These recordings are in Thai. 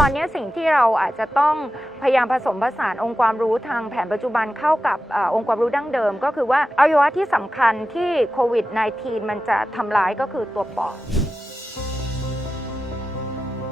ตอนนี้สิ่งที่เราอาจจะต้องพยายามผสมผสานองค์ความรู้ทางแผนปัจจุบันเข้ากับอองค์ความรู้ดั้งเดิม ก็คือว่าอวัยวะที่สำคัญที่โควิด -19 มันจะทำร้ายก็คือตัวปอด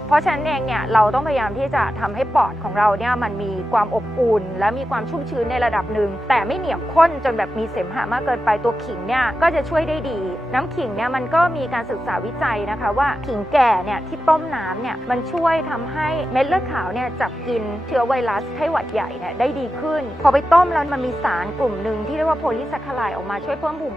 เพราะฉะนั้นเองเนี่ยเราต้องพยายามที่จะทำให้ปอดของเราเนี่ยมันมีความอบอุ่น และมีความชุ่มชื้นในระดับหนึ่งแต่ไม่เหนียวข้นจนแบบมีเสมหะมากเกินไปตัวขิงเนี่ยก็จะช่วยได้ดี น้ำขิงเนี่ยมันก็มีการศึกษาวิจัยนะคะว่าขิงแก่เนี่ยที่ต้มน้ำเนี่ยมันช่วยทำให้เม็ดเลือดขาวเนี่ยจับกินเชื้อไวรัสไข้หวัดใหญ่เนี่ยได้ดีขึ้น พอไปต้มแล้วมันมีสารกลุ่มหนึ่งที่เรียกว่าโพลีแซคคาไลออกมาช่วยเพิ่มภูมิ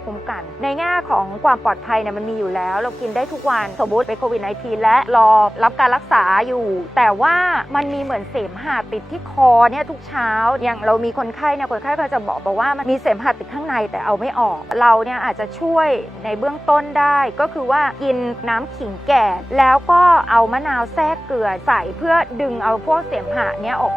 คุ้มกัน ในแง่ของความปลอดภัยเนี่ยมันมีอยู่แล้ว เรากินได้ทุกวันสมมติเป็นโควิด -19 และรอรับการรักษาอยู่ แต่ว่ามันมีเหมือนเสมหะติดที่คอเนี่ยทุกเช้าอย่างเรามีคนไข้เนี่ยคนไข้ก็จะบอกบอกว่ามันมีเสมหะติดข้างในแต่เอาไม่ออก เราเนี่ยอาจจะช่วยในเบื้องต้นได้ ก็คือว่ากินน้ำขิงแก่แล้วก็เอามะนาวแทรกเกลือใส่เพื่อดึงเอาพวกเสมหะเนี่ยออก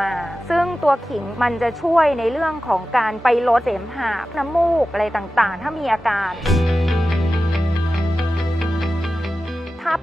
มา ซึ่งตัวขิงมันจะช่วยในเรื่องของการไปลดเสมหะน้ำมูกอะไรต่างๆ ถ้ามีอาการ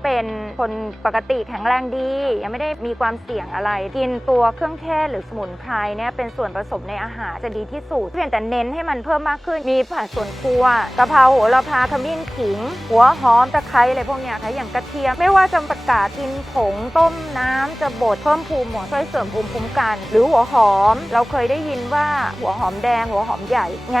เป็นคนปกติแข็งแรงดี ยังไม่ได้มีความเสี่ยงอะไร กินตัวเครื่องเทศหรือสมุนไพรเนี่ยเป็นส่วนผสมในอาหารจะดีที่สุดเพียงแต่เน้นให้มันเพิ่มมากขึ้น มีผักสวนครัวกะเพราโหระพาขมิ้นขิง หัวหอมตะไคร้อะไรพวกเนี้ยค่ะอย่างกระเทียมไม่ว่าจะประกาศกินผงต้มน้ำจะบดเพิ่มภูมิหมอช่วยเสริมภูมิคุ้มกัน หรือหัวหอม เราเคยได้ยินว่าหัวหอมแดง หัวหอมใหญ่ งา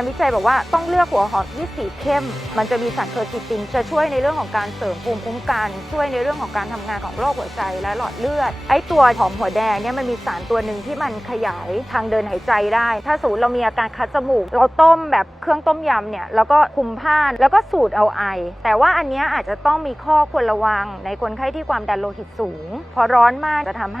นวิจัยบอกว่าต้องเลือกหัวหอมที่สีเข้ม มันจะมีสารเคอร์จิตินจะช่วยในเรื่องของการเสริมภูมิคุ้มกันช่วยในเรื่องของการทำงานของโรคหัวใจและหลอดเลือด ไอ้ตัวหอมหัวแดงเนี่ยมันมีสารตัวหนึ่งที่มันขยายทางเดินหายใจได้ ถ้าสมมติเรามีอาการคัดจมูก เราต้มแบบเครื่องต้มยำเนี่ยแล้วก็คุมผ้าแล้วก็สูดเอาไอ แต่ว่าอันนี้อาจจะต้องมีข้อควรระวังในคนไข้ที่ความดันโลหิตสูง พอร้อนมากจะทำใ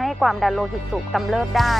ห้ความดันโลหิตสูงกำเริบได้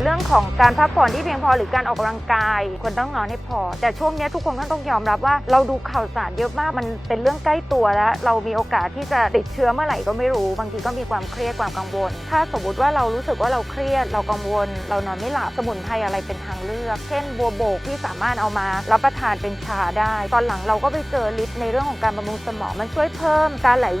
เรื่องของการพักผ่อนที่เพียงพอหรือการออกกำลังกายควรต้องนอนให้พอ แต่ช่วงนี้ทุกคนก็ต้องยอมรับว่าเราดูข่าวสารเยอะมากมันเป็นเรื่องใกล้ตัวแล้ว เรามีโอกาสที่จะติดเชื้อเมื่อไหร่ก็ไม่รู้ บางทีก็มีความเครียดความกังวล ถ้าสมมติว่าเรารู้สึกว่าเราเครียด เรากังวล เรานอนไม่หลับสมุนไพรอะไรเป็นทางเลือก เช่นบัวโบกที่สามารถเอามารับประทานเป็นชาได้ ตอนหลังเราก็ไปเจอฤทธิ์ในเรื่องของการบำรุงสมอง มันช่วยเพิ่มการไหลเ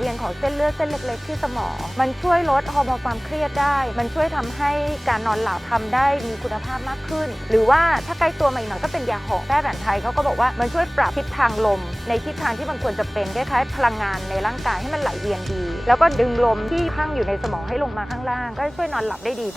วียนของเส้นเลือดเส้นเล็ก ๆ ที่สมอง มันช่วยลดฮอร์โมนความเครียดได้ มันช่วยทำให้การนอนหลับทำได้มีคุณภาพมากขึ้น หรือว่าถ้าใกล้ตัวมาอีกหน่อยก็เป็นยาหอมแพทย์แผนไทยเขาก็บอกว่ามันช่วยปรับทิศทางลม ในทิศทางที่มันควรจะเป็นคล้ายๆพลังงานในร่างกายให้มันไหลเวียนดี แล้วก็ดึงลมที่ข้างอยู่ในสมองให้ลงมาข้างล่าง ก็ช่วยนอนหลับได้ดี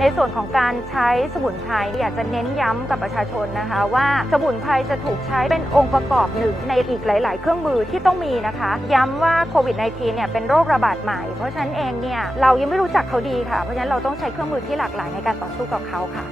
ในส่วนของการใช้สมุนไพรอยากจะเน้นย้ำกับประชาชนนะคะ ว่าสมุนไพรจะถูกใช้เป็นองค์ประกอบหนึ่งในอีกหลาย ๆ เครื่องมือที่ต้องมีนะคะ ย้ำว่าโควิด -19 เนี่ยเป็นโรคระบาดใหม่ เพราะฉะนั้นเองเนี่ยเรายังไม่รู้จักเขาดีค่ะ เพราะฉะนั้นเราต้องใช้เครื่องมือที่หลากหลายในการต่อสู้กับเขาค่ะ